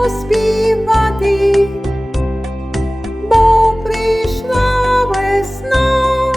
поспівати, бо прийшла весна.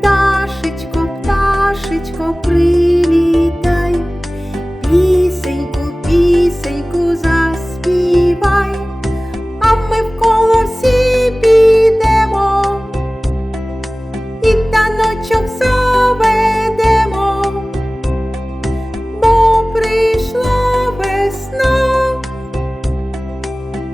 Пташечко, пташечко, прийшла.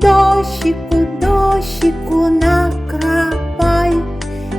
Дощику, дощику накрапай,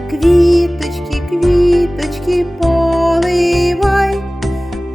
квіточки, квіточки поливай,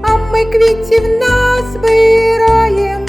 а ми квітів назбираєм,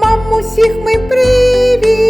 мам, усіх ми при.